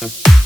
Erkan